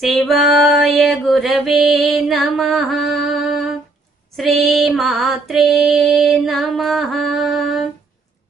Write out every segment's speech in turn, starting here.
శివాయ గురవే నమ. శ్రీమాత్రే నమ.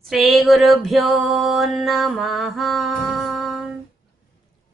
శ్రీ గురుభ్యో నమ.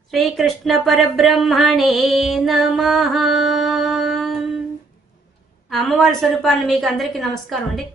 శ్రీకృష్ణ పరబ్రహ్మణే నమ. అమ్మవారి స్వరూపాన్ని మీకు అందరికీ నమస్కారం అండి.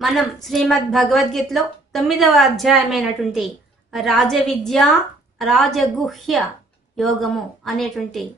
మనం శ్రీమద్ భగవద్గీతలో తొమ్మిదవ అధ్యాయమైనటువంటి రాజవిద్య రాజగుహ్య యోగము అనేటువంటి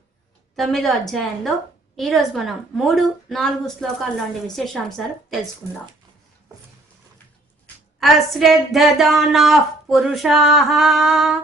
తొమ్మిదో అధ్యాయంలో ఈరోజు మనం మూడు నాలుగు శ్లోకాల్లోని విశేషాంశాలు తెలుసుకుందాం. అశ్రద్ధదానా పురుషా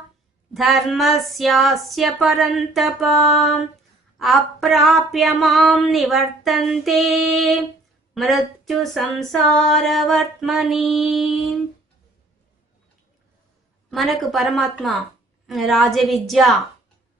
ధర్మస్యాస్య పరంతప అప్రాప్య మాం నివర్తంతే మృత్యు సంసారవర్త్మని. మనకు పరమాత్మ రాజవిద్య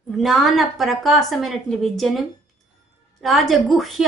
జ్ఞాన ప్రకాశమైనటువంటి విద్యను రాజగుహ్య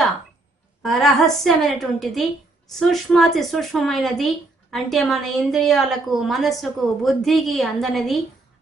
రహస్యమైనటువంటిది సూక్ష్మాతి సూక్ష్మమైనది అంటే మన ఇంద్రియాలకు మనస్సుకు బుద్ధికి అందనది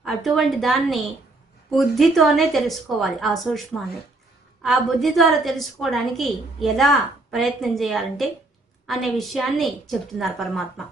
అటువంటి దాన్ని బుద్ధితోనే తెలుసుకోవాలి ఆ సూక్ష్మాన్ని. ఆ బుద్ధి ద్వారా తెలుసుకోవడానికి ఎలా ప్రయత్నం చేయాలంటే అనే విషయాన్ని చెప్తున్నారు పరమాత్మ.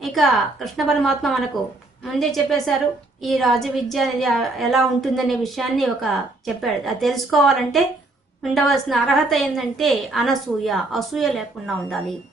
ఇక కృష్ణ పరమాత్మ మనకు ముందే చెప్పేశారు ఈ రాజ విద్య అనేది ఎలా ఉంటుందనే విషయాన్ని ఒక చెప్పాడు. అది తెలుసుకోవాలంటే ఉండవలసిన అర్హత ఏంటంటే అనసూయ అసూయ లేకుండా ఉండాలి.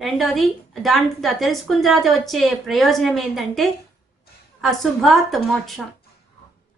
రెండవది దాంట్లో తెలుసుకున్న తర్వాత వచ్చే ప్రయోజనం ఏంటంటే అశుభాత్ మోక్షం.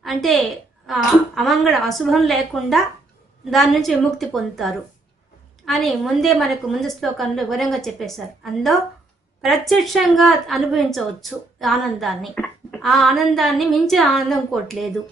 అంటే ఆ, అమంగళం అశుభం లేకుండా దాని నుంచి విముక్తి పొందుతారు. అని ముందే మనకు ముందు శ్లోకంలో వివరంగా చెప్పేశారు. అందులో ప్రత్యక్షంగా అనుభవించవచ్చు ఆనందాన్ని. ఆ ఆనందాన్ని మించి ఆనందం కోట్లేదు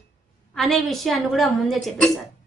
అనే విషయాన్ని కూడా ముందే చెప్పేశారు.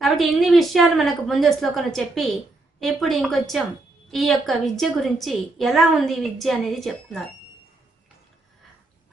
కాబట్టి ఇన్ని విషయాలు మనకు ముందే శ్లోకం చెప్పి ఇప్పుడు ఇంకొంచెం ఈ యొక్క విద్య గురించి ఎలా ఉంది విద్య అనేది చెప్తున్నారు.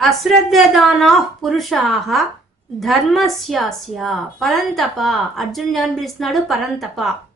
అశ్రద్ధదానా పురుషాహ ధర్మస్యాస్య పరంతప. అర్జునుడు ఏమని పిలుస్తున్నాడు? పరంతప.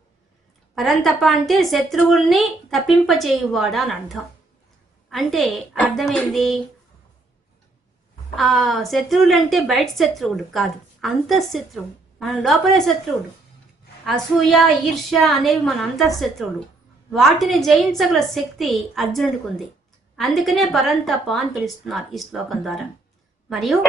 పరంతప అంటే శత్రువుల్ని తప్పింపచేయువాడా అని అర్థం. అంటే అర్థమైంది? ఆ శత్రువులు అంటే బయట శత్రువుడు కాదు అంతఃశత్రువు మన లోపల శత్రువుడు అసూయ ఈర్ష్య అనేవి మన అంతఃశత్రువులు. వాటిని జయించగల శక్తి అర్జునుడికి ఉంది. అందుకనే పరంతప అని పిలుస్తున్నారు ఈ శ్లోకం ద్వారా. మరియు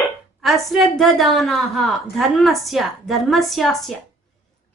అశ్రద్ధదానాహ ధర్మస్య ధర్మస్యాస్య.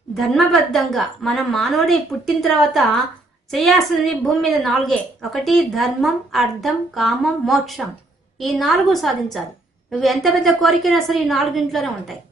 ధర్మబద్ధంగా మనం మానవుడి పుట్టిన తర్వాత చేయాల్సినది భూమి మీద నాలుగే. ఒకటి ధర్మం అర్థం కామం మోక్షం. ఈ నాలుగు సాధించాలి. నువ్వు ఎంత పెద్ద కోరికైనా సరే ఈ నాలుగింట్లోనే ఉంటాయి.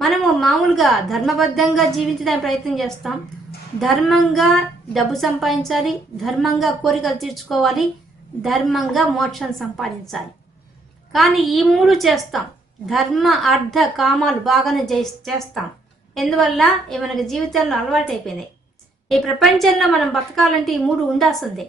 మనము మామూలుగా ధర్మబద్ధంగా జీవించడానికి ప్రయత్నం చేస్తాం. ధర్మంగా డబ్బు సంపాదించాలి. ధర్మంగా కోరికలు తీర్చుకోవాలి. ధర్మంగా మోక్షం సంపాదించాలి. కానీ ఈ మూడు చేస్తాం. ధర్మ అర్థ కామాలు బాగానే చేస్- చేస్తాం. ఎందువల్ల ఇవి మనకి జీవితంలో అలవాటైపోయినాయి. ఈ ప్రపంచంలో మనం బతకాలంటే ఈ మూడు ఉండాల్సిందే.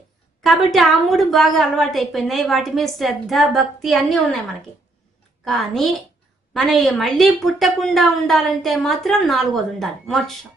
కాబట్టి ఆ మూడు బాగా అలవాటైపోయినాయి. వాటి మీద శ్రద్ధ భక్తి అన్నీ ఉన్నాయి మనకి. కానీ మనం మళ్ళీ పుట్టకుండా ఉండాలంటే మాత్రం నాలుగోది ఉండాలి మోక్షం.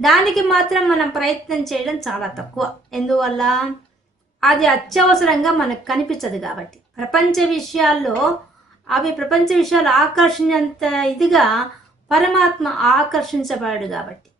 దానికి మాత్రం మనం ప్రయత్నం చేయడం చాలా తక్కువ. ఎందువల్ల? అది అత్యవసరంగా మనకు కనిపించదు కాబట్టి. ప్రపంచ విషయాల్లో అవి ప్రపంచ విషయాలు ఆకర్షించేంత ఇదిగా పరమాత్మ ఆకర్షించబడాడు కాబట్టి.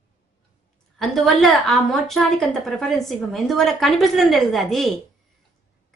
అందువల్ల ఆ మోక్షానికి అంత ప్రిఫరెన్స్ ఇవ్వం ఎందువల్ల కనిపించడం లేదు కదా అది?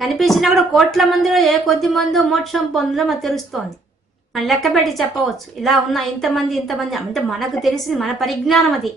కనిపించినా కూడా కోట్ల మందిలో ఏ కొద్ది మందో మోక్షం పొందడం మనకు తెలుస్తోంది. మనం లెక్క పెట్టి చెప్పవచ్చు. ఇలా ఉన్న ఇంతమంది ఇంతమంది అంటే మనకు తెలిసింది మన పరిజ్ఞానం అది.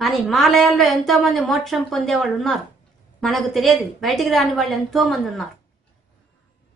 కానీ హిమాలయాల్లో ఎంతోమంది మోక్షం పొందేవాళ్ళు ఉన్నారు. మనకు తెలియదు. బయటికి రాని వాళ్ళు ఎంతోమంది ఉన్నారు.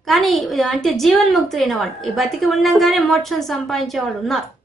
కానీ అంటే జీవన్ముక్తులైన వాళ్ళు. ఈ బతికి ఉండంగానే మోక్షం సంపాదించే వాళ్ళు ఉన్నారు.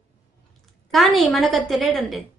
కానీ మనకు అది తెలియడం లేదు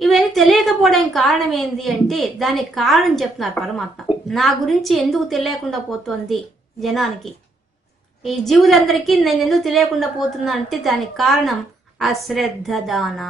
ఇవన్నీ తెలియకపోవడానికి కారణం ఏంది అంటే దానికి కారణం చెప్తున్నారు పరమాత్మ. నా గురించి ఎందుకు తెలియకుండా పోతోంది జనానికి? ఈ జీవులందరికీ నేను ఎందుకు తెలియకుండా పోతున్నా అంటే దానికి కారణం అశ్రద్ధ దాన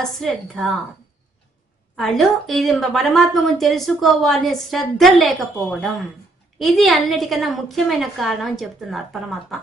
అశ్రద్ధ. వాళ్ళు ఇది పరమాత్మను తెలుసుకోవాలని తెలుసుకోవాలనే శ్రద్ధ లేకపోవడం. ఇది అన్నిటికన్నా ముఖ్యమైన కారణం అని చెప్తున్నారు పరమాత్మ.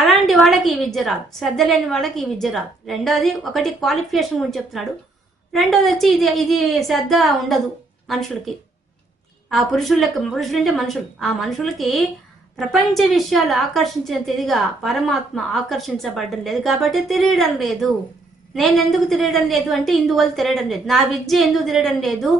అలాంటి వాళ్ళకి ఈ విద్య రాదు. శ్రద్ధ లేని వాళ్ళకి ఈ విద్య రాదు. రెండోది ఒకటి క్వాలిఫికేషన్ గురించి చెప్తున్నాడు. రెండోది వచ్చి ఇది ఇది శ్రద్ధ ఉండదు మనుషులకి. ఆ పురుషులకి పురుషులు అంటే మనుషులు. ఆ మనుషులకి ప్రపంచ విషయాలు ఆకర్షించిన తిరిగా పరమాత్మ ఆకర్షించబడడం లేదు కాబట్టి తెలియడం లేదు. నేను ఎందుకు తెలియడం లేదు అంటే ఇందువల్ల తెలియడం లేదు. నా విద్య ఎందుకు తెలియడం లేదు?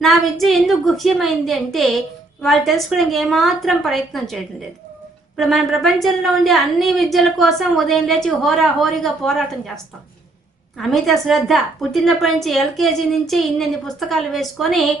నా విద్య ఎందుకు గుహ్యమైంది అంటే వాళ్ళు తెలుసుకోవడానికి ఏమాత్రం ప్రయత్నం చేయడం లేదు. ఇప్పుడు మన ప్రపంచంలో ఉండే అన్ని విద్యల కోసం ఉదయం లేచి హోరా హోరీగా పోరాటం చేస్తాం. అమిత శ్రద్ధ పుట్టినప్పటి నుంచి ఎల్కేజీ నుంచి ఇన్ని పుస్తకాలు వేసుకొని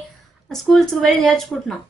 స్కూల్స్కి వెళ్ళి నేర్చుకుంటున్నాం.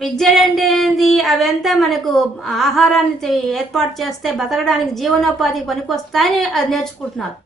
విద్య అంటే ఏంది? అవంతా మనకు ఆహారాన్ని ఏర్పాటు చేస్తే బతకడానికి జీవనోపాధి పనికొస్తాయని అది నేర్చుకుంటున్నారు.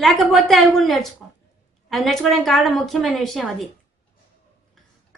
లేకపోతే అవి కూడా నేర్చుకోం. అవి నేర్చుకోవడానికి కారణం ముఖ్యమైన విషయం అది.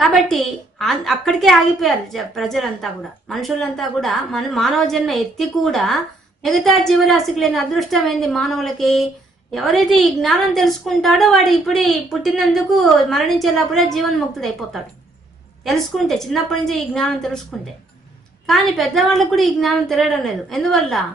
కాబట్టి అక్కడికే ఆగిపోయారు జ- ప్రజలంతా కూడా. మనుషులంతా కూడా మన మానవ జన్మ ఎత్తి కూడా మిగతా జీవరాశికి లేని అదృష్టం ఏంది మానవులకి? ఎవరైతే ఈ జ్ఞానం తెలుసుకుంటాడో వాడు ఇప్పుడే పుట్టినందుకు మరణించేటప్పుడే జీవన్ముక్తుడు అయిపోతాడు తెలుసుకుంటే చిన్నప్పటి నుంచి ఈ జ్ఞానం తెలుసుకుంటే. కానీ పెద్దవాళ్ళకు కూడా ఈ జ్ఞానం తెలియడం లేదు. ఎందువల్ల?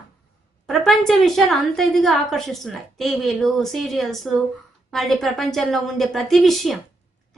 ప్రపంచ విషయాలు అంత ఇదిగా ఆకర్షిస్తున్నాయి. టీవీలు సీరియల్స్ మళ్ళీ ప్రపంచంలో ఉండే ప్రతి విషయం.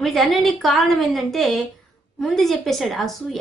వీటన్నిటికి కారణం ఏంటంటే ముందు చెప్పేశాడు అసూయ.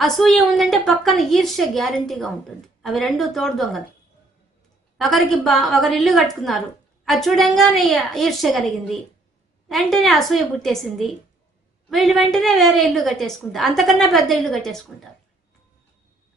అసూయ ఉందంటే పక్కన ఈర్ష్య గ్యారంటీగా ఉంటుంది. అవి రెండు తోడు దొంగలు. ఒకరికి బా ఒకరి ఇల్లు కట్టుకున్నారు. అది చూడంగానే ఈర్ష్య కలిగింది. వెంటనే అసూయ పుట్టేసింది. వీళ్ళు వెంటనే వేరే ఇల్లు కట్టేసుకుంటారు. అంతకన్నా పెద్ద ఇల్లు కట్టేసుకుంటారు.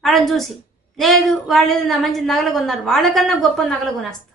వాళ్ళని చూసి లేదు వాళ్ళు ఏదైనా మంచి నగలు కొన్నారు. వాళ్ళకన్నా గొప్ప నగలు కొనేస్తారు.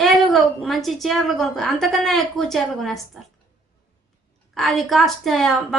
లేదు మంచి చీరలు కొనుక్కో అంతకన్నా ఎక్కువ చీరలు కొనేస్తారు. అది కాస్ట్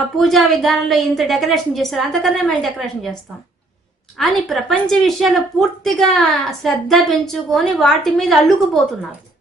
పూజా విధానంలో ఇంత డెకరేషన్ చేస్తారు. అంతకన్నా మేము డెకరేషన్ చేస్తాం. అని ప్రపంచ విషయాలు పూర్తిగా శ్రద్ధ పెంచుకొని వాటి మీద అల్లుకుపోతున్నారు.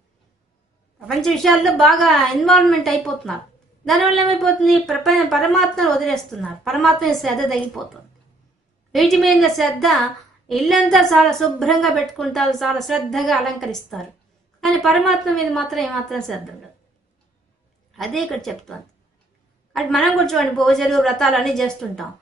ప్రపంచ విషయాల్లో బాగా ఇన్వాల్వ్మెంట్ అయిపోతున్నారు. దానివల్ల ఏమైపోతుంది? ప్రపంచ పరమాత్మను వదిలేస్తున్నారు. పరమాత్మ శ్రద్ధ తగ్గిపోతుంది. వీటి మీద శ్రద్ధ ఇల్లంతా చాలా శుభ్రంగా పెట్టుకుంటారు చాలా శ్రద్ధగా అలంకరిస్తారు. కానీ పరమాత్మ మీద మాత్రం ఏమాత్రం శ్రద్ధ ఉండదు. అదే ఇక్కడ చెప్తోంది. అంటే మనం కూడా చూడండి పూజలు వ్రతాలు అన్నీ చేస్తుంటాం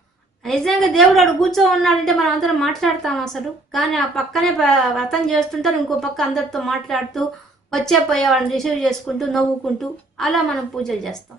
నిజంగా దేవుడు అక్కడ కూర్చో ఉన్నాడంటే మనం అందరం మాట్లాడతాం అసలు. కానీ ఆ పక్కనే ప- వ్రతం చేస్తుంటారు ఇంకో పక్క అందరితో మాట్లాడుతూ వచ్చే పోయే వాళ్ళని రిసీవ్ చేసుకుంటూ నవ్వుకుంటూ అలా మనం పూజలు చేస్తాం.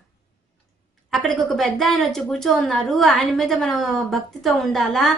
అక్కడికి ఒక పెద్ద ఆయన వచ్చి కూర్చో ఉన్నారు ఆయన మీద మనం భక్తితో ఉండాలా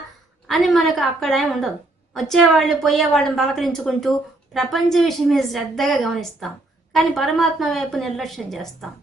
అని మనకు అక్కడ ఉండదు. వచ్చేవాళ్ళు పోయే వాళ్ళని పలకరించుకుంటూ ప్రపంచ విషయం మీద శ్రద్ధగా గమనిస్తాం. కానీ పరమాత్మ వైపు నిర్లక్ష్యం చేస్తాం.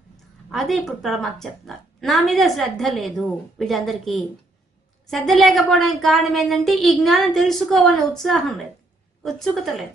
అదే ఇప్పుడు పరమాత్మ చెప్తున్నారు. నా మీద శ్రద్ధ లేదు. వీళ్ళందరికీ శ్రద్ధ లేకపోవడానికి కారణం ఏంటంటే ఈ జ్ఞానం తెలుసుకోవాలనే ఉత్సాహం లేదు. ఉత్సుకత లేదు.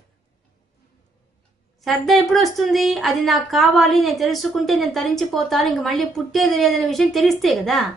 శ్రద్ధ ఎప్పుడు వస్తుంది? అది నాకు కావాలి నేను తెలుసుకుంటే నేను తరించిపోతాను ఇంక మళ్ళీ పుట్టేది లేదనే విషయం తెలిస్తే కదా?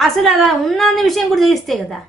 అసలు అలా ఉన్న అనే విషయం కూడా తెలిస్తే కదా?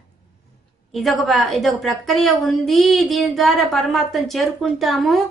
ఇదొక ఇదొక ప్రక్రియ ఉంది. దీని ద్వారా పరమాత్మను చేరుకుంటాము.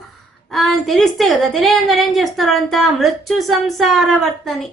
అని తెలిస్తే కదా తెలియని ఏం చేస్తారు అంతా మృత్యు సంసార వర్తని.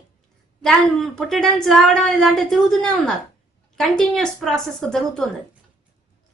దాని పుట్టడం చావడం అనే దాంట్లో తిరుగుతూనే ఉన్నారు. కంటిన్యూస్ ప్రాసెస్గా జరుగుతుంది అది.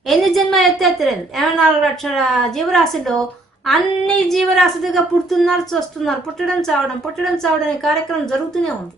ఎన్ని జన్మ ఎత్తే తెలియదు. ఇరవై నాలుగు లక్షల జీవరాశిలో? అన్ని జీవరాశులుగా పుడుతున్నారు చూస్తున్నారు. పుట్టడం చావడం పుట్టడం చావడం అనే కార్యక్రమం జరుగుతూనే ఉంది.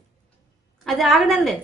అది ఆగడం లేదు.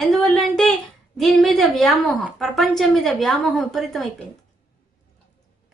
ఎందువల్ల అంటే దీని మీద వ్యామోహం ప్రపంచం మీద వ్యామోహం విపరీతం అయిపోయింది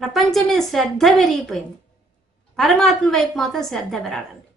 ప్రపంచం మీద శ్రద్ధ పెరిగిపోయింది. పరమాత్మ వైపు మాత్రం శ్రద్ధ పెరగండి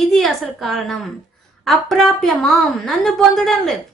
ఇది అసలు కారణం. అప్రాప్య మాం నన్ను పొందడం లేదు.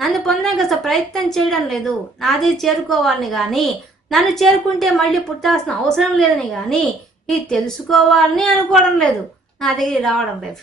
నన్ను పొందడానికి అసలు ప్రయత్నం చేయడం లేదు. నాది చేరుకోవాలని కానీ నన్ను చేరుకుంటే మళ్ళీ పుట్టాల్సిన అవసరం లేదని కానీ ఇది తెలుసుకోవాలని అనుకోవడం లేదు. నా దగ్గర రావడం లేదు.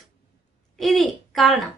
ఇది కారణం.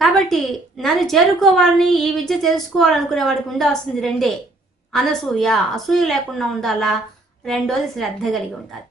కాబట్టి నన్ను చేరుకోవాలని ఈ విద్య తెలుసుకోవాలనుకునే వాడికి ఉండాల్సింది రెండే. అనసూయ. అసూయ లేకుండా ఉండాలా? రెండోది శ్రద్ధ కలిగి ఉండాలి.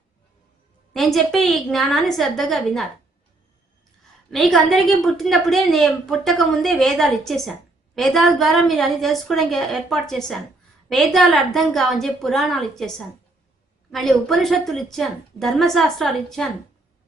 నేను చెప్పే ఈ జ్ఞానాన్ని శ్రద్ధగా వినాలి. మీకు అందరికీ పుట్టినప్పుడే నేను పుట్టక ముందే వేదాలు ఇచ్చేశాను. వేదాల ద్వారా మీరు అన్ని తెలుసుకోవడానికి ఏర్పాటు చేశాను. వేదాలు అర్థం కావని చెప్పి పురాణాలు ఇచ్చేశాను. మళ్ళీ ఉపనిషత్తులు ఇచ్చాను. ధర్మశాస్త్రాలు ఇచ్చాను.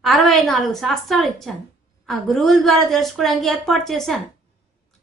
అరవై నాలుగు శాస్త్రాలు ఇచ్చాను. ఆ గురువుల ద్వారా తెలుసుకోవడానికి ఏర్పాటు చేశాను.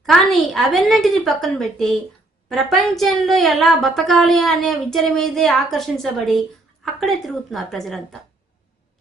కానీ అవన్నింటిని పక్కన పెట్టి ప్రపంచంలో ఎలా బతకాలి అనే విద్యల మీదే ఆకర్షించబడి అక్కడే తిరుగుతున్నారు ప్రజలంతా.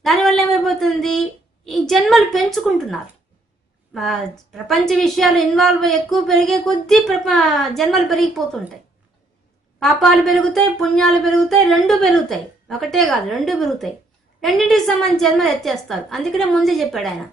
దానివల్ల ఏమైపోతుంది? ఈ జన్మలు పెంచుకుంటున్నారు. ప్రపంచ విషయాలు ఇన్వాల్వ్ ఎక్కువ పెరిగే కొద్దీ ప్రప జన్మలు పెరిగిపోతుంటాయి. పాపాలు పెరుగుతాయి పుణ్యాలు పెరుగుతాయి రెండు పెరుగుతాయి. ఒకటే కాదు రెండు పెరుగుతాయి. రెండింటికి సంబంధించి జన్మలు ఎత్తేస్తారు. అందుకనే ముందే చెప్పాడు ఆయన.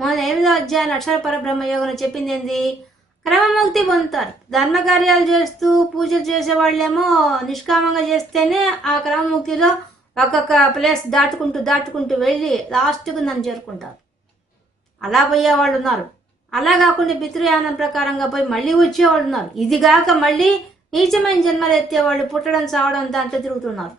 మన ఎనిమిదో అధ్యాయం అక్షర పరబ్రహ్మ చెప్పింది ఏంది? క్రమముక్తి పొందుతారు. ధర్మకార్యాలు చేస్తూ పూజలు చేసే వాళ్ళేమో నిష్కామంగా చేస్తేనే ఆ క్రమముక్తిలో ఒక్కొక్క ప్లేస్ దాటుకుంటూ దాటుకుంటూ వెళ్ళి లాస్ట్కు నన్ను చేరుకుంటారు. అలా పోయే వాళ్ళు ఉన్నారు. అలా కాకుండా పితృయానం ప్రకారంగా పోయి మళ్ళీ వచ్చేవాళ్ళు ఉన్నారు. ఇది కాక మళ్ళీ నీచమైన జన్మలు ఎత్తేవాళ్ళు పుట్టడం చావడం దాంట్లో తిరుగుతున్నారు.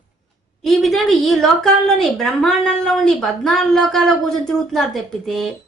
ఈ విధంగా ఈ లోకాల్లోని బ్రహ్మాండంలో ఉండి పద్నాలుగు లోకాల్లో కూర్చొని తిరుగుతున్నారు తప్పితే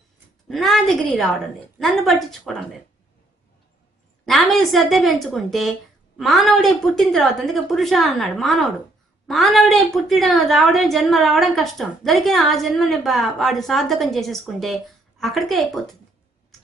నా దగ్గరికి రావడం లేదు. నన్ను పట్టించుకోవడం లేదు. నా మీద శ్రద్ధ పెంచుకుంటే మానవుడే పుట్టిన తర్వాత అందుకే పురుష అన్నాడు మానవుడు. మానవుడే పుట్టడం రావడం జన్మ రావడం కష్టం. దొరికిన ఆ జన్మని వాడు సార్థకం చేసేసుకుంటే అక్కడికే అయిపోతుంది.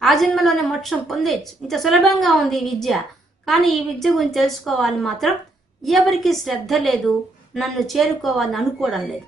ఆ జన్మలోనే మోక్షం పొందేయచ్చు ఇంత సులభంగా ఉంది ఈ విద్య. కానీ ఈ విద్య గురించి తెలుసుకోవాలి మాత్రం ఎవరికి శ్రద్ధ లేదు నన్ను చేరుకోవాలని అనుకోవడం లేదు.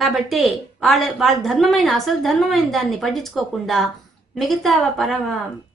కాబట్టి వాళ్ళ వాళ్ళ ధర్మమైన అసలు ధర్మమైన దాన్ని పట్టించుకోకుండా మిగతా పర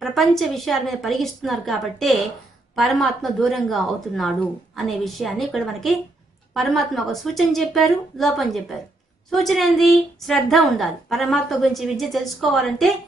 ప్రపంచ విషయాల మీద పరిగిస్తున్నారు కాబట్టి పరమాత్మ దూరంగా అవుతున్నాడు అనే విషయాన్ని ఇక్కడ మనకి పరమాత్మ ఒక సూచన చెప్పారు లోపం చెప్పారు. సూచన ఏంది? శ్రద్ధ ఉండాలి. పరమాత్మ గురించి విద్య తెలుసుకోవాలంటే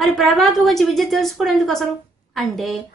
మరి పరమాత్మ గురించి విద్య తెలుసుకోవడం ఎందుకు అసలు అంటే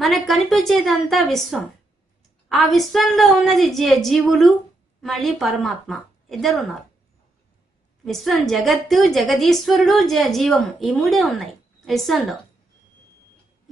మనకు కనిపించేదంతా విశ్వం. ఆ విశ్వంలో ఉన్నది జీవులు మళ్ళీ పరమాత్మ. ఇద్దరు ఉన్నారు. విశ్వం జగత్తు జగదీశ్వరుడు జ- జీవము. ఈ మూడే ఉన్నాయి విశ్వంలో.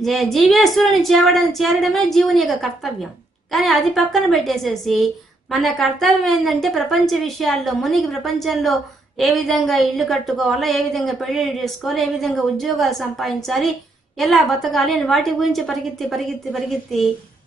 జ- జీవేశ్వరుని చేరడం చేరడమే జీవుని యొక్క కర్తవ్యం. కానీ అది పక్కన పెట్టేసేసి మన కర్తవ్యం ఏంటంటే ప్రపంచ విషయాల్లో మునిగి ప్రపంచంలో ఏ విధంగా ఇల్లు కట్టుకోవాలో ఏ విధంగా పెళ్ళి చేసుకోవాలి ఏ విధంగా ఉద్యోగాలు సంపాదించాలి ఎలా బతకాలి అని వాటి గురించి పరిగెత్తి పరిగెత్తి పరిగెత్తి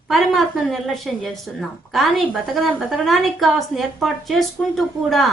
పరమాత్మను నిర్లక్ష్యం చేస్తున్నాం. కానీ బతక బతకడానికి కావాల్సిన ఏర్పాటు చేసుకుంటూ కూడా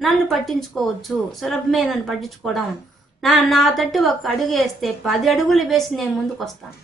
నన్ను పట్టించుకోవచ్చు. సులభమే నన్ను పట్టించుకోవడం. నా నా తట్టు ఒక అడుగు వేస్తే పది అడుగులు వేసి నేను ముందుకు వస్తాను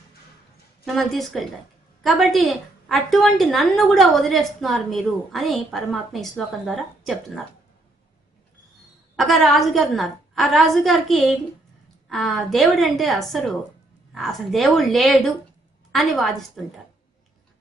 మిమ్మల్ని తీసుకెళ్ళడానికి కాబట్టి అటువంటి నన్ను కూడా వదిలేస్తున్నారు మీరు అని పరమాత్మ ఈ శ్లోకం ద్వారా చెప్తున్నారు. ఒక రాజుగారు ఉన్నారు. ఆ రాజుగారికి దేవుడు అంటే అసలు అసలు దేవుడు లేడు అని వాదిస్తుంటారు.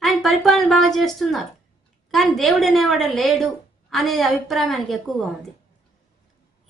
ఆయన పరిపాలన బాగా చేస్తున్నారు. కానీ దేవుడు అనేవాడు లేడు అనే అభిప్రాయం ఆయనకి ఎక్కువగా ఉంది.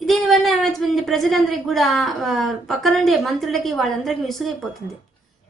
దీనివల్ల ఏమైతుంది? ప్రజలందరికీ కూడా ఆ, పక్కనుండే మంత్రులకి వాళ్ళందరికీ విసుగైపోతుంది.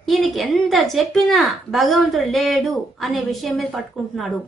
ఈయనకి ఎంత చెప్పినా భగవంతుడు లేడు అనే విషయం మీద పట్టుకుంటున్నాడు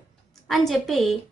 అని చెప్పి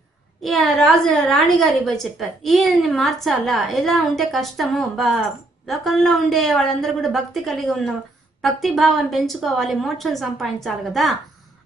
ఈ రాజు రాణిగారి పోయి చెప్పారు. ఈయనని మార్చాలా? ఎలా ఉంటే కష్టము బా లోకంలో ఉండే వాళ్ళందరూ కూడా భక్తి కలిగి ఉన్న భక్తి భావం పెంచుకోవాలి మోక్షం సంపాదించాలి కదా.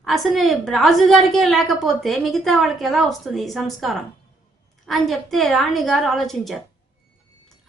అసలు రాజుగారికే లేకపోతే మిగతా వాళ్ళకి ఎలా వస్తుంది ఈ సంస్కారం? అని చెప్తే రాణి గారు ఆలోచించారు.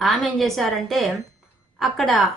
ఆమె ఏం చేశారంటే అక్కడ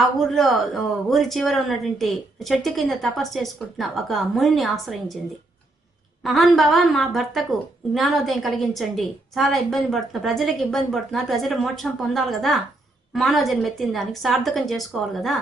ఆ ఊర్లో ఊరి చివర ఉన్నటువంటి చెట్టు కింద తపస్సు చేసుకుంటున్న ఒక మునిని ఆశ్రయించింది. మహాన్ బావ మా భర్తకు జ్ఞానోదయం కలిగించండి. చాలా ఇబ్బంది పడుతున్నారు ప్రజలకు ఇబ్బంది పడుతున్నారు. ప్రజలు మోక్షం పొందాలి కదా. మానవ జన్మ ఎత్తిన దానికి సార్థకం చేసుకోవాలి కదా.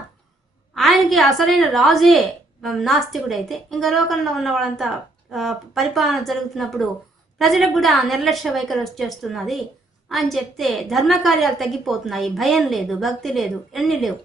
ఆయనకి అసలైన రాజే నాస్తికుడైతే ఇంకా లోకంలో ఉన్న వాళ్ళంతా పరిపాలన జరుగుతున్నప్పుడు ప్రజలకు కూడా నిర్లక్ష్య వైఖరి వచ్చేస్తున్నది అని చెప్తే ధర్మకార్యాలు తగ్గిపోతున్నాయి. భయం లేదు భక్తి లేదు ఎన్ని లేవు.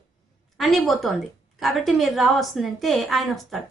అన్నీ పోతోంది. కాబట్టి మీరు రావస్తుందంటే ఆయన వస్తాడు.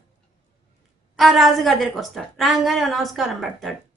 ఆ రాజుగారి దగ్గరికి వస్తాడు. రాగానే నమస్కారం పెడతాడు.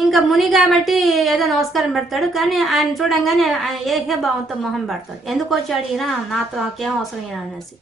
ఇంకా ముని కాబట్టి ఏదో నమస్కారం పెడతాడు. కానీ ఆయన చూడంగానే ఆయన ఏహే భావంతో మొహం పెడతాడు. ఎందుకు వచ్చాడు ఈయన? నాతో నాకేం అవసరం ఈయన అనేసి.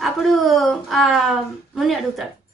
అప్పుడు ఆ ముని అడుగుతాడు.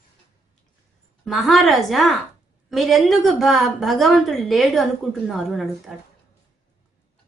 మహారాజా మీరెందుకు భ భగవంతుడు లేడు అనుకుంటున్నారు అని అడుగుతాడు.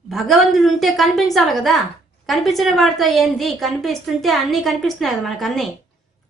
భగవంతుడు ఉంటే కనిపించాలి కదా? కనిపించిన వాడితో ఏంది? కనిపిస్తుంటే అన్నీ కనిపిస్తున్నాయి కదా మనకు అన్నీ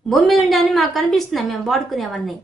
భూమి మీద ఉండే అన్నీ మాకు కనిపిస్తున్నాయి మేము వాడుకునేవన్నీ.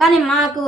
కానీ మాకు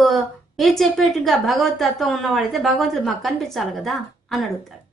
మీరు చెప్పేట్టుగా భగవత్ తత్వం ఉన్నవాడైతే భగవంతుడు మాకు కనిపించాలి కదా అని అడుగుతాడు.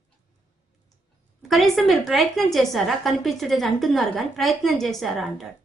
కనీసం మీరు ప్రయత్నం చేశారా? కనిపించడం అంటున్నారు కానీ ప్రయత్నం చేశారా అంటాడు.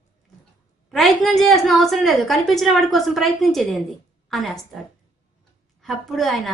ప్రయత్నం చేయాల్సిన అవసరం లేదు కనిపించిన వాడి కోసం ప్రయత్నించేది ఏంది? అనేస్తాడు అప్పుడు ఆయన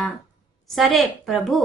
సరే ప్రభు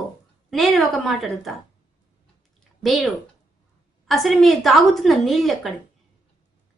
నేను ఒక మాట అడుగుతాను. మీరు అసలు మీరు తాగుతున్న నీళ్ళు ఎక్కడివి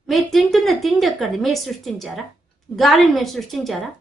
మీరు తింటున్న తిండి ఎక్కడిది మీరు సృష్టించారా? గాలిని మీరు సృష్టించారా?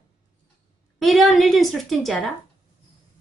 మీరేమో నీటిని సృష్టించారా?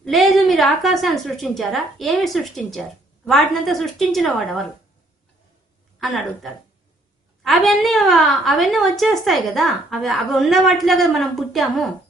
లేదు మీరు ఆకాశాన్ని సృష్టించారా? ఏమి సృష్టించారు? వాటినంతా సృష్టించిన వాడు ఎవరు అని అడుగుతాడు. అవన్నీ అవన్నీ వచ్చేస్తాయి కదా? అవి అవి ఉన్న వాటిలో కదా మనం పుట్టాము.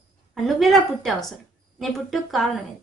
నువ్వెలా పుట్టావు అసలు? నీ పుట్టుకు కారణం ఏంది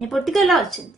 నీ పుట్టుక ఎలా వచ్చింది?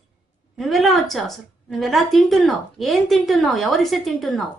నువ్వెలా వచ్చావు అసలు? నువ్వెలా తింటున్నావు? ఏం తింటున్నావు? ఎవరిస్తే తింటున్నావు?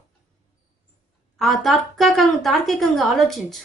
ఆ తార్కకంగా తార్కికంగా ఆలోచించు.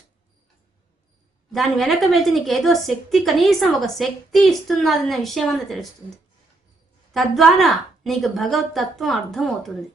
దాని వెనక వెళ్తే నీకు ఏదో శక్తి కనీసం ఒక శక్తి ఇస్తున్నదన్న విషయం అన్న తెలుస్తుంది. తద్వారా నీకు భగవత్ తత్వం అర్థమవుతుంది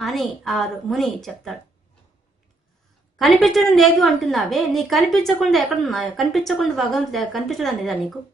అని ఆ ముని చెప్తాడు. కనిపించడం లేదు అంటున్నావే? నీ కనిపించకుండా ఎక్కడున్నా కనిపించకుండా భగవంతుడు కనిపించడం లేదా నీకు?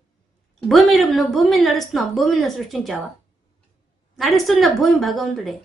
భూమి నువ్వు భూమిని నడుస్తున్నావు భూమిని సృష్టించావా? నడుస్తున్న భూమి భగవంతుడే.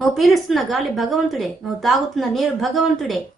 నువ్వు పీలుస్తున్న గాలి భగవంతుడే. నువ్వు తాగుతున్న నీరు భగవంతుడే.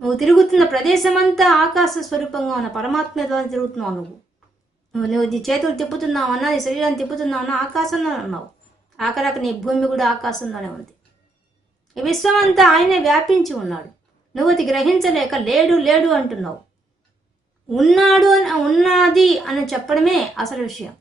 నువ్వు తిరుగుతున్న ప్రదేశమంతా ఆకాశ స్వరూపంగా ఉన్న పరమాత్మ ద్వారా తిరుగుతున్నావు నువ్వు. నువ్వు నువ్వు నీ చేతులు తిప్పుతున్నావు అన్నా నీ శరీరాన్ని తిప్పుతున్నావు అన్నా ఆకాశంలో ఉన్నావు. ఆఖరాక నీ భూమి కూడా ఆకాశంలోనే ఉంది. ఈ విశ్వం అంతా ఆయనే వ్యాపించి ఉన్నాడు. నువ్వు అది గ్రహించలేక లేడు లేడు అంటున్నావు. ఉన్నాడు అని ఉన్నది అని చెప్పడమే అసలు విషయం.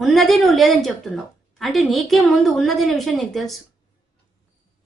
ఉన్నది నువ్వు లేదని చెప్తున్నావు. అంటే నీకే ముందు ఉన్నదనే విషయం నీకు తెలుసు.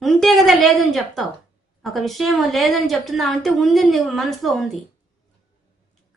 ఉంటే కదా లేదని చెప్తావు. ఒక విషయం లేదని చెప్తున్నావు అంటే ఉంది నీ మనసులో ఉంది.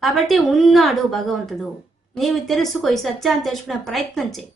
కాబట్టి ఉన్నాడు భగవంతుడు. నీవు తెలుసుకో ఈ సత్యాన్ని తెలుసుకునే ప్రయత్నం చేయి.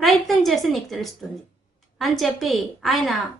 ప్రయత్నం చేస్తే నీకు తెలుస్తుంది. అని చెప్పి ఆయన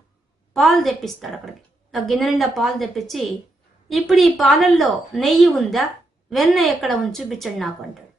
పాలు తెప్పిస్తాడు అక్కడికి. ఒక గిన్నె నిండా పాలు తెప్పించి ఇప్పుడు ఈ పాలల్లో నెయ్యి ఉందా? వెన్న ఎక్కడ ఉంది చూపించండి నాకు అంటాడు.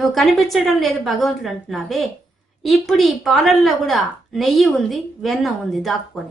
నువ్వు కనిపించడం లేదు భగవంతుడు అంటున్నావే. ఇప్పుడు ఈ పాలల్లో కూడా నెయ్యి ఉంది వెన్న ఉంది దాక్కొని.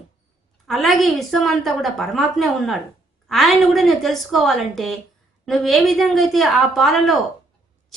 అలాగే విశ్వం అంతా కూడా పరమాత్మే ఉన్నాడు. ఆయన కూడా నేను తెలుసుకోవాలంటే నువ్వు ఏ విధంగా అయితే ఆ పాలలో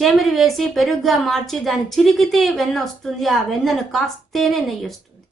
చేమిరి వేసి పెరుగుగా మార్చి దాన్ని చిరికితే వెన్న వస్తుంది ఆ వెన్నను కాస్తేనే నెయ్యి వస్తుంది.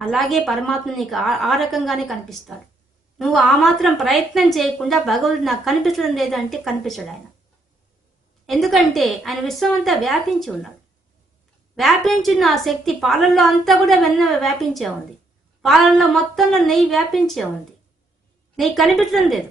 అలాగే పరమాత్మ నీకు ఆ- ఆ రకంగానే కనిపిస్తాడు. నువ్వు ఆ మాత్రం ప్రయత్నం చేయకుండా భగవంతుడు నాకు కనిపించడం లేదంటే కనిపించడు ఆయన. ఎందుకంటే ఆయన విశ్వం అంతా వ్యాపించి ఉన్నాడు. వ్యాపించిన ఆ శక్తి పాలల్లో అంతా కూడా వెన్న వ్యాపించే ఉంది. పాలల్లో మొత్తంలో నెయ్యి వ్యాపించే ఉంది. నెయ్యి కనిపించడం లేదు.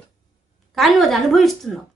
కానీ నువ్వు అది అనుభవిస్తున్నావు.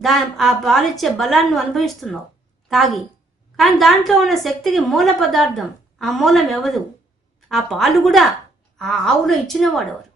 దా ఆ పాలిచ్చే బలాన్ని నువ్వు అనుభవిస్తున్నావు. తాగి. కానీ దాంట్లో ఉన్న శక్తికి మూల పదార్థం ఆ మూలం ఎవరు? ఆ పాలు కూడా ఆ ఆవులో ఇచ్చినవాడు ఎవరు?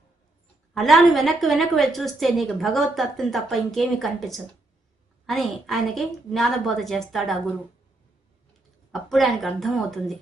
అలా నువ్వు వెనక్కి వెనక్కి వెళ్ళి చూస్తే నీకు భగవత్ తత్వం తప్ప ఇంకేమీ కనిపించదు అని ఆయనకి జ్ఞానబోధ చేస్తాడు ఆ గురువు. అప్పుడు ఆయనకు అర్థమవుతుంది.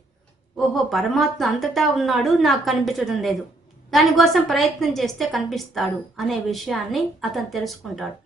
ఓహో పరమాత్మ అంతటా ఉన్నాడు నాకు కనిపించడం లేదు. దానికోసం ప్రయత్నం చేస్తే కనిపిస్తాడు అనే విషయాన్ని అతను తెలుసుకుంటాడు.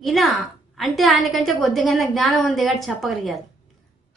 ఇలా అంటే ఆయనకంటే కొద్దిగా జ్ఞానం ఉంది కాబట్టి చెప్పగలిగారు.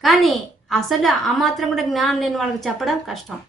కానీ అసలు ఆ మాత్రం కూడా జ్ఞానం లేని వాళ్ళకి చెప్పడం కష్టం.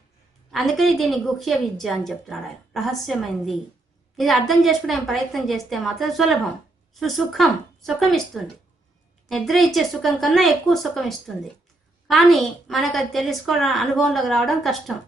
అందుకని దీన్ని గుహ్య విద్య అని చెప్తున్నాడు ఆయన. రహస్యమైంది. ఇది అర్థం చేసుకునే ప్రయత్నం చేస్తే మాత్రం సులభం సుసుఖం సుఖం ఇస్తుంది. నిద్ర ఇచ్చే సుఖం కన్నా ఎక్కువ సుఖం ఇస్తుంది. కానీ మనకు అది తెలుసుకోవడం అనుభవంలోకి రావడం కష్టం.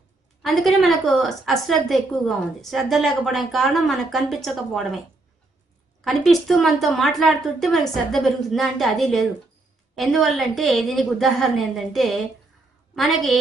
అందుకని మనకు అశ్రద్ధ ఎక్కువగా ఉంది. శ్రద్ధ లేకపోవడం కారణం మనకు కనిపించకపోవడమే. కనిపిస్తూ మనతో మాట్లాడుతుంటే మనకి శ్రద్ధ పెరుగుతుందా అంటే అది లేదు. ఎందువల్లంటే దీనికి ఉదాహరణ ఏంటంటే మనకి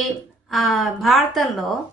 ఆ భారతంలో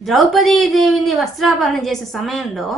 ద్రౌపదీదేవిని వస్త్రాపహరణ చేసే సమయంలో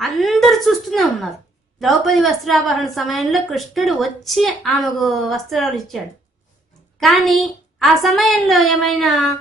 అందరు చూస్తూనే ఉన్నారు. ద్రౌపది వస్త్రాపహరణ సమయంలో కృష్ణుడు వచ్చి ఆమెకు వస్త్రాలు ఇచ్చాడు. కానీ ఆ సమయంలో ఏమైనా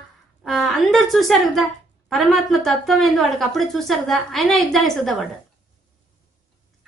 అందరు చూశారు కదా? పరమాత్మ తత్వం ఏందో వాళ్ళకి అప్పుడే చూశారు కదా? ఆయన యుద్ధానికి సిద్ధపడ్డారు.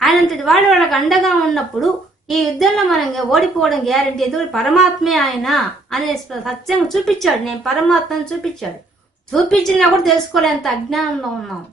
ఆయనంతటి వాడు వాళ్ళకి అండగా ఉన్నప్పుడు ఈ యుద్ధంలో మనం ఓడిపోవడం గ్యారంటీ ఎందుకంటే పరమాత్మే ఆయన అనే సత్యం చూపించాడు. నేను పరమాత్మను చూపించాడు. చూపించినా కూడా తెలుసుకోలేంత అజ్ఞానంలో ఉన్నాం.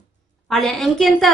వాళ్ళు ఇంకెంత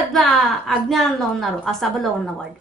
అజ్ఞానంలో ఉన్నారు ఆ సభలో ఉన్నవాళ్ళు.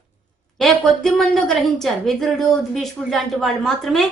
ఏ కొద్ది మందో గ్రహించారు. విదురుడు భీష్ముడు లాంటి వాళ్ళు మాత్రమే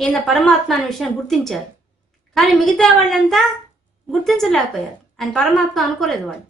ఈయన పరమాత్మ అనే విషయం గుర్తించారు. కానీ మిగతా వాళ్ళంతా గుర్తించలేకపోయారు. ఆయన పరమాత్మ అనుకోలేదు వాళ్ళు.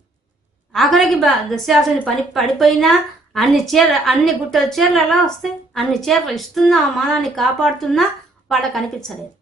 ఆఖరికి దశాసుని పని పడిపోయినా అన్ని చీర అన్ని గుట్టల చీరలు ఎలా వస్తాయి అన్ని చీరలు ఇస్తున్నా ఆ మానాన్ని కాపాడుతున్నా వాళ్ళకి అనిపించలేదు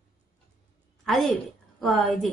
అది ఇది.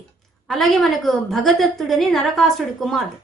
అలాగే మనకు భగదత్తుడని నరకాసుడి కుమారుడు.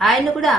ఆయన కూడా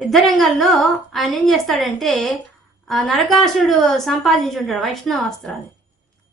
యుద్ధరంగంలో ఆయన ఏం చేస్తాడంటే నరకాసుడు సంపాదించి సంపాదించుంటాడు వైష్ణవ వస్త్రాన్ని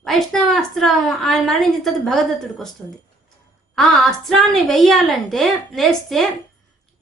వైష్ణవ అస్త్రం ఆయన మరణించిన తర్వాత భగదత్తుడికి వస్తుంది. ఆ అస్త్రాన్ని వెయ్యాలంటే వేస్తే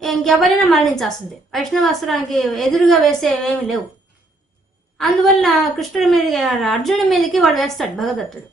ఇంకెవరైనా మరణించాల్సిందే. వైష్ణవ అస్త్రానికి ఎదురుగా వేసేవేమి లేవు. అందువల్ల కృష్ణుడి మీద అర్జునుడి మీదకి వాడు వేస్తాడు భగదత్తుడు.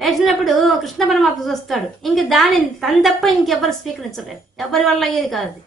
వేసినప్పుడు కృష్ణ పరమాత్మ చూస్తాడు ఇంక దానిని తన తప్ప ఇంకెవరు స్వీకరించలేదు ఎవరి వల్ల అయ్యేది కాదు.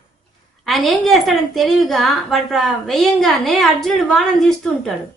ఆయన ఏం చేస్తాడని తెలివిగా వాడు వేయంగానే అర్జునుడు బాణం తీస్తూ ఉంటాడు.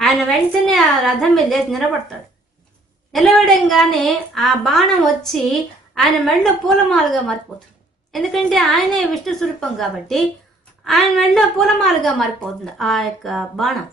ఆయన వెంటనే ఆ రథం మీద లేచి నిలబడతాడు. నిలవడంగానే ఆ బాణం వచ్చి ఆయన మెడలో పూలమాలగా మారిపోతుంది. ఎందుకంటే ఆయనే విష్ణు స్వరూపం కాబట్టి ఆయన మెడలో పూలమాలగా మారిపోతుంది ఆ యొక్క బాణం.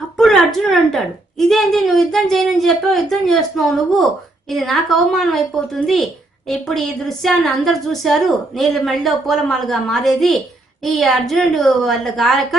అప్పుడు అర్జునుడు అంటాడు ఇదేంటి నువ్వు యుద్ధం చేయనని చెప్పావు యుద్ధం చేస్తున్నావు నువ్వు? ఇది నాకు అవమానం అయిపోతుంది. ఇప్పుడు ఈ దృశ్యాన్ని అందరు చూశారు. నీళ్ళు మెళ్ళలో పూలమాలగా మారేది. ఈ అర్జునుడు వాళ్ళ గారక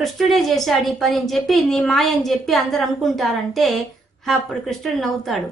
కృష్ణుడే చేశాడు ఈ పని అని చెప్పి నీ మాయ అని చెప్పి అందరు అనుకుంటారంటే అప్పుడు కృష్ణుడు నవ్వుతాడు.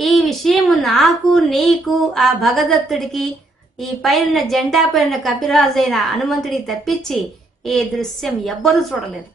ఈ విషయము నాకు నీకు ఆ భగదత్తుడికి ఈ పైన జెండా పైన కపిరాజైన హనుమంతుడికి తప్పించి ఈ దృశ్యం ఎవ్వరూ చూడలేదు.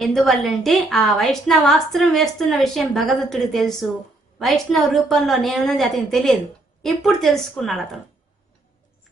ఎందువల్లంటే ఆ వైష్ణవాస్త్రం వేస్తున్న విషయం భగదత్తుడికి తెలుసు. వైష్ణవ రూపంలో నేనున్నది అతనికి తెలియదు. ఇప్పుడు తెలుసుకున్నాడు అతను.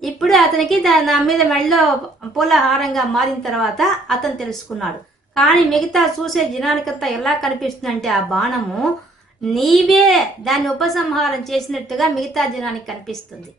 ఇప్పుడు అతనికి నా మీద మెళ్ళలో పూలహారంగా మారిన తర్వాత అతను తెలుసుకున్నాడు. కానీ మిగతా చూసే జనానికంతా ఎలా కనిపిస్తుందంటే ఆ బాణము నీవే దాన్ని ఉపసంహారం చేసినట్టుగా మిగతా జనానికి కనిపిస్తుంది.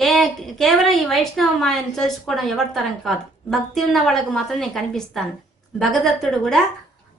కే కేవలం ఈ వైష్ణవ మాయను తెలుసుకోవడం ఎవరి తరం కాదు. భక్తి ఉన్న వాళ్ళకు మాత్రం నేను కనిపిస్తాను. భగదత్తుడు కూడా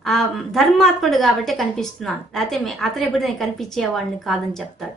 ఆ ధర్మాత్ముడు కాబట్టి కనిపిస్తున్నాను. లేకపోతే అతని కూడా నేను కనిపించేవాడిని కాదని చెప్తాడు.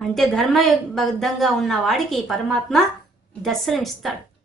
అంటే ధర్మబద్ధంగా ఉన్న వాడికి పరమాత్మ దర్శనం ఇస్తాడు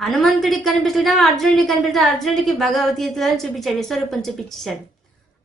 హనుమంతుడికి కనిపించడం అర్జునుడికి కనిపించడం అర్జునుడికి భగవద్గీతలను చూపించాడు విశ్వరూపం చూపించాడు.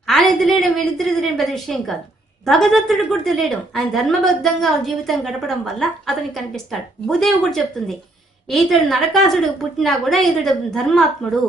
ఆయన తెలియడం వీళ్ళిద్దరు తెలియడం పెద్ద విషయం కాదు. భగదత్తుడు కూడా తెలియడం ఆయన ధర్మబద్ధంగా జీవితం గడపడం వల్ల అతనికి కనిపిస్తాడు. భూదేవి కూడా చెప్తుంది ఈతడు నరకాసుడు పుట్టినా కూడా ఈతడు ధర్మాత్ముడు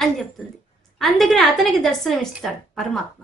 అని చెప్తుంది. అందుకని అతనికి దర్శనం ఇస్తాడు పరమాత్మ.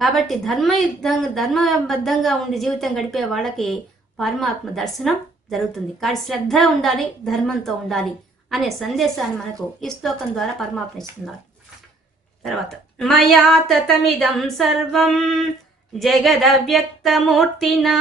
కాబట్టి ధర్మయుద్ధంగా ధర్మబద్ధంగా ఉండి జీవితం గడిపే వాళ్ళకి పరమాత్మ దర్శనం జరుగుతుంది. కానీ శ్రద్ధ ఉండాలి ధర్మంతో ఉండాలి. అనే సందేశాన్ని మనకు ఈ శ్లోకం ద్వారా పరమాత్మ ఇస్తున్నారు. తర్వాత మయా తతమిదం సర్వం జగదవ్యక్తమూర్తినా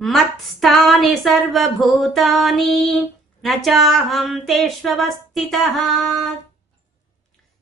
మత్స్థాని సర్వభూతాని నచాహం తేష్వస్థిత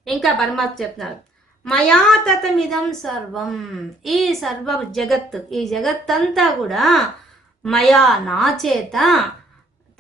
ఇంకా పరమాత్మ చెప్తున్నారు మయా తతమిదం సర్వం ఈ సర్వ జగత్ ఈ జగత్తంతా కూడా మయా నా చేత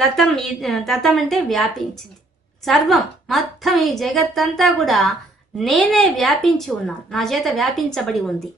తతం ఈ- తతం అంటే వ్యాపించింది. సర్వం మొత్తం ఈ జగత్తంతా కూడా నేనే వ్యాపించి ఉన్నాను. నా చేత వ్యాపించబడి ఉంది.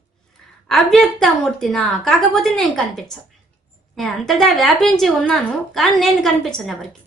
అవ్యక్తమూర్తిన కాకపోతే నేను కనిపించను. నేను అంతటా వ్యాపించి ఉన్నాను కానీ నేను కనిపించను ఎవరికి.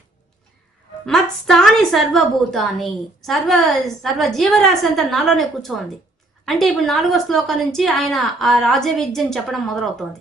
మత్స్థాని సర్వభూతాన్ని సర్వ సర్వ జీవరాశి అంతా నాలోనే కూర్చోంది. అంటే ఇప్పుడు నాలుగో శ్లోకం నుంచి ఆయన ఆ రాజవిద్యను చెప్పడం మొదలవుతోంది.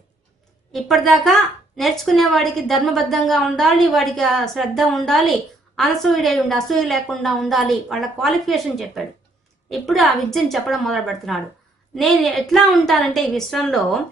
ఇప్పటిదాకా నేర్చుకునే వాడికి ధర్మబద్ధంగా ఉండాలి వాడికి శ్రద్ధ ఉండాలి అనసూయుడై ఉండి అసూయ లేకుండా ఉండాలి వాళ్ళ క్వాలిఫికేషన్ చెప్పాడు. ఇప్పుడు ఆ విద్యను చెప్పడం మొదలు పెడుతున్నాడు నేను ఎట్లా ఉంటానంటే ఈ విశ్వంలో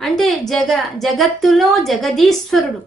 అంటే జగ జగత్తులో జగదీశ్వరుడు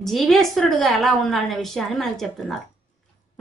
జీవేశ్వరుడుగా ఎలా ఉన్నాడనే విషయాన్ని మనకు చెప్తున్నారు.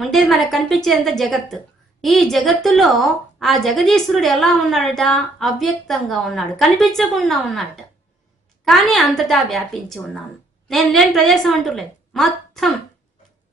అంటే మనకు కనిపించేంత జగత్తు. ఈ జగత్తులో ఆ జగదీశ్వరుడు ఎలా ఉన్నాడట? అవ్యక్తంగా ఉన్నాడు కనిపించకుండా ఉన్నాడట. కానీ అంతటా వ్యాపించి ఉన్నాను. నేను లేని ప్రదేశం అంటూ లేదు. మొత్తం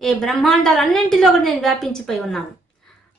ఈ బ్రహ్మాండాలన్నింటిలో కూడా నేను వ్యాపించిపోయి ఉన్నాను.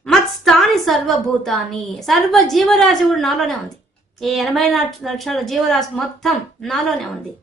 మత్స్థాని సర్వభూతాని సర్వ జీవరాశి కూడా నాలోనే ఉంది. ఈ ఎనభై లక్షల జీవరాశి మొత్తం నాలోనే ఉంది.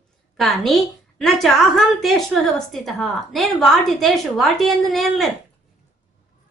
కానీ నా చాహం తేష్వస్థిత నేను వాటి తేషు వాటి ఎందు నేను లేను.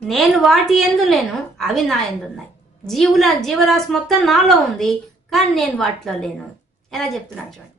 నేను వాటి ఎందు లేను అవి నా ఎందు ఉన్నాయి. జీవుల జీవరాశి మొత్తం నాలో ఉంది కానీ నేను వాటిలో లేను. ఎలా చెప్తున్నాను చూడండి.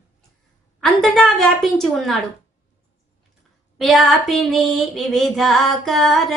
అంతటా వ్యాపించి ఉన్నాడు. వ్యాపిని వివిధాకార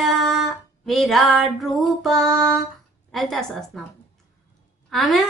విరాట్ రూప లలితా సహస్రనామం. ఆమె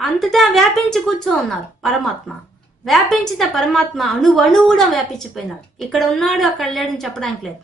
అంతటా వ్యాపించి కూర్చో ఉన్నారు పరమాత్మ. వ్యాపించిన పరమాత్మ అణువు కూడా వ్యాపించిపోయినాడు. ఇక్కడ ఉన్నాడు అక్కడ లేడని చెప్పడానికి లేదు.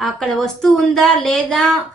అక్కడ వస్తువు ఉందా లేదా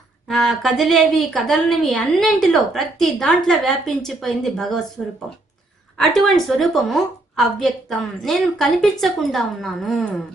కదిలేవి కదలనివి అన్నింటిలో ప్రతి దాంట్లో వ్యాపించిపోయింది భగవత్ స్వరూపం. అటువంటి స్వరూపము అవ్యక్తం. నేను కనిపించకుండా ఉన్నాను.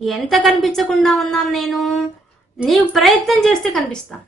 ఎంత కనిపించకుండా ఉన్నాను నేను? నీవు ప్రయత్నం చేస్తే కనిపిస్తాను.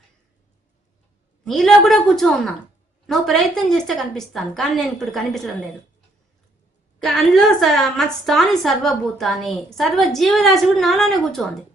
నీలో కూడా కూర్చో ఉన్నాను. నువ్వు ప్రయత్నం చేస్తే కనిపిస్తాను. కానీ నేను ఇప్పుడు కనిపించడం లేదు. అందులో స- మత్స్థాని సర్వభూతాన్ని సర్వ జీవరాశి కూడా నాలోనే కూర్చోంది.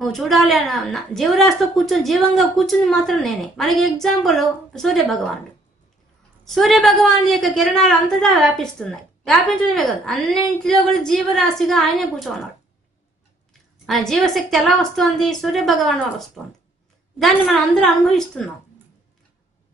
నువ్వు చూడాలి జీవరాశితో కూర్చొని జీవంగా కూర్చుని మాత్రం నేనే. మనకి ఎగ్జాంపుల్ సూర్య భగవానుడు సూర్య భగవాన్ యొక్క కిరణాలు అంతటా వ్యాపిస్తున్నాయి. వ్యాపించడమే కాదు. అన్నింటిలో కూడా జీవరాశిగా ఆయనే కూర్చోన్నాడు మన జీవశక్తి ఎలా వస్తుంది? సూర్య భగవాన్ వల్ల వస్తుంది. దాన్ని మనం అందరూ అనుభవిస్తున్నాం.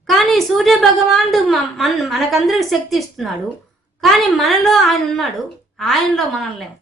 కానీ సూర్య భగవానుడు మన మనకందరికి శక్తి ఇస్తున్నాడు. కానీ మనలో ఆయన ఉన్నాడు. ఆయనలో మనం లేము.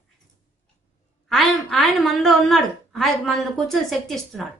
ఆయన ఆయన మనలో ఉన్నాడు. ఆయన మన కూర్చొని శక్తి ఇస్తున్నాడు.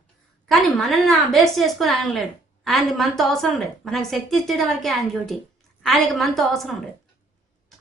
కానీ మనల్ని బేస్ చేసుకొని ఆయన లేడు. ఆయనకి మనతో అవసరం లేదు. మనకు శక్తి ఇచ్చేయడం వరకే ఆయన డ్యూటీ. ఆయనకి మనతో అవసరం లేదు.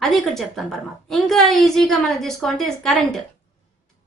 అది ఇక్కడ చెప్తాను పరమాత్మ. ఇంకా ఈజీగా మనం తీసుకోవాలంటే కరెంట్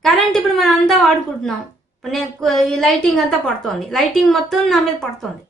కరెంట్ ఇప్పుడు మనం అంతా వాడుకుంటున్నాం. ఇప్పుడు నేను ఈ లైటింగ్ అంతా పడుతోంది. లైటింగ్ మొత్తం నా మీద పడుతోంది.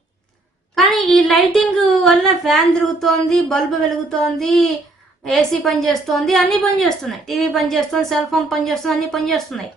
కానీ ఈ లైటింగ్ వల్ల ఫ్యాన్ తిరుగుతోంది బల్బు వెలుగుతోంది ఏసీ పనిచేస్తోంది అన్నీ పనిచేస్తున్నాయి. టీవీ పనిచేస్తుంది సెల్ ఫోన్ పనిచేస్తుంది అన్నీ పనిచేస్తున్నాయి.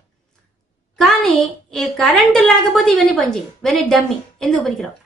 కానీ ఈ కరెంటు లేకపోతే ఇవన్నీ పనిచేయవు. ఇవన్నీ డమ్మి ఎందుకు పనికిరావు?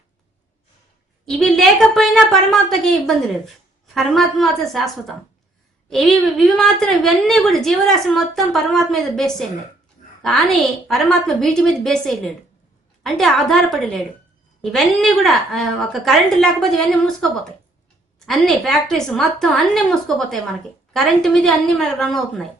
ఇవి లేకపోయినా పరమాత్మకి ఇబ్బంది లేదు. పరమాత్మ అయితే శాశ్వతం. ఇవి ఇవి మాత్రం ఇవన్నీ కూడా జీవరాశి మొత్తం పరమాత్మ మీద బేస్ అయినాయి కానీ పరమాత్మ వీటి మీద బేస్ అయ్యలేడు అంటే ఆధారపడి లేడు. ఇవన్నీ కూడా ఒక కరెంటు లేకపోతే ఇవన్నీ మూసుకోపోతాయి. అన్ని ఫ్యాక్టరీస్ మొత్తం అన్నీ మూసుకోపోతాయి మనకి. కరెంటు మీద అన్నీ మనకు రన్ అవుతున్నాయి.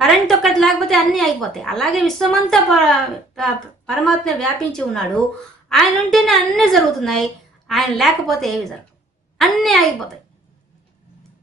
కరెంట్ ఒక్కటి లేకపోతే అన్నీ అయిపోతాయి అలాగే విశ్వమంతా ప- పరమాత్మ వ్యాపించి ఉన్నాడు. ఆయన ఉంటేనే అన్నీ జరుగుతున్నాయి. ఆయన లేకపోతే ఏవి జరగవు. అన్నీ ఆగిపోతాయి.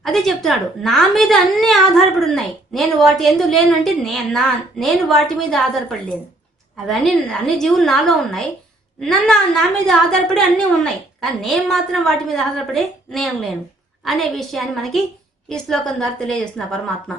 అదే చెప్తున్నాడు నా మీద అన్నీ ఆధారపడి ఉన్నాయి నేను వాటి ఎందుకు లేను అంటే నేను నా నేను వాటి మీద ఆధారపడి లేను అవన్నీ అన్ని జీవులు నాలో ఉన్నాయి. నన్ను నా మీద ఆధారపడి అన్నీ ఉన్నాయి. కానీ నేను మాత్రం వాటి మీద ఆధారపడి నేను లేను. అనే విషయాన్ని మనకి ఈ శ్లోకం ద్వారా తెలియజేస్తున్న పరమాత్మ.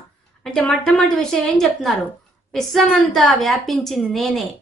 అంటే మొట్టమొదటి విషయం ఏం చెప్తున్నారు? విశ్వమంతా వ్యాపించింది నేనే.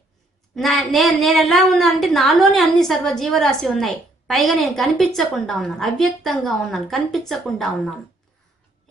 నా నేను నేను ఎలా ఉన్నా అంటే నాలోనే అన్ని సర్వ జీవరాశి ఉన్నాయి. పైగా నేను కనిపించకుండా ఉన్నాను. అవ్యక్తంగా ఉన్నాను. కనిపించకుండా ఉన్నాను.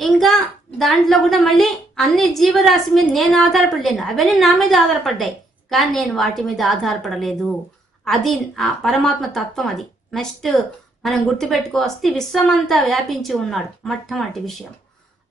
ఇంకా దాంట్లో కూడా మళ్ళీ అన్ని జీవరాశి మీద నేను ఆధారపడలేను. అవన్నీ నా మీద ఆధారపడ్డాయి. కానీ నేను వాటి మీద ఆధారపడలేదు. అది ఆ పరమాత్మ తత్వం అది. నెక్స్ట్ మనం గుర్తుపెట్టుకోవస్తే విశ్వమంతా వ్యాపించి ఉన్నాడు మొట్టమొదటి విషయం.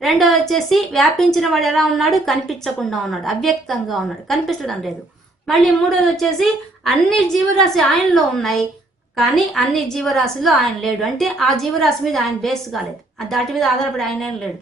రెండోది వచ్చేసి వ్యాపించిన వాడు ఎలా ఉన్నాడు? కనిపించకుండా ఉన్నాడు. అవ్యక్తంగా ఉన్నాడు. కనిపించడం లేదు. మళ్ళీ మూడోది వచ్చేసి అన్ని జీవరాశి ఆయనలో ఉన్నాయి. కానీ అన్ని జీవరాశుల్లో ఆయన లేడు. అంటే ఆ జీవరాశి మీద ఆయన బేస్ కాలేదు. ఆ దాటి మీద ఆధారపడి ఆయన ఏం లేడు.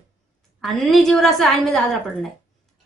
అన్ని జీవరాశులు ఆయన మీద ఆధారపడి ఉన్నాయి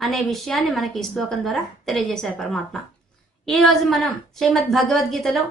అనే విషయాన్ని మనకి ఈ శ్లోకం ద్వారా తెలియజేశారు పరమాత్మ. ఈరోజు మనం శ్రీమద్ భగవద్గీతలో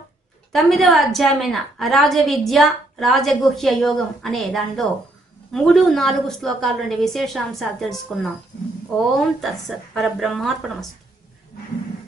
తొమ్మిదవ అధ్యాయమైన రాజ విద్య రాజగుహ్య యోగం అనే దానిలో మూడు నాలుగు శ్లోకాల నుండి విశేషాంశాలు తెలుసుకున్నాం. ఓం తత్సత్ పరబ్రహ్మార్పణమస్తు.